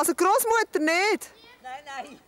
Also Großmutter nicht? Nein, nein.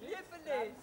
Lieber nicht.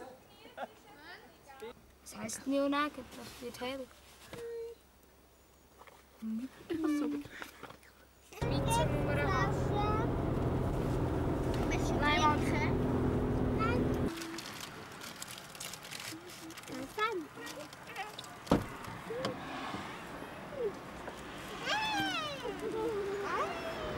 Was heisst Neonagen? Das wird hell. Schweizer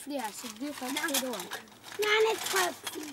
kannst Köpfchen essen. Du Köpfchen da. Nein, nicht Köpfchen.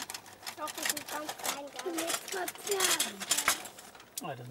Doch, das sind ganz klein, gell? Nicht Köpfchen. Ah, das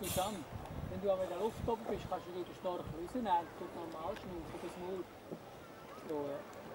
Und dann, wenn du an der Luft oben bist, kannst du den Storch rausnehmen und normal schnaufen, das Maul. So, ja.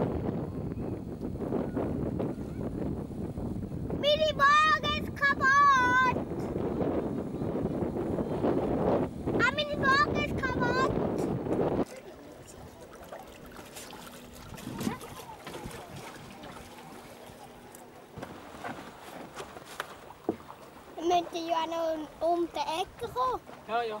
Müssen ja noch um die Ecke kommen. Ja, ja.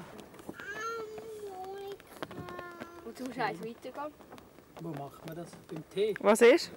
Und du scheiß weitergehen. Wo macht man das? Beim Tee? Was ist?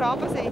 tropa, aí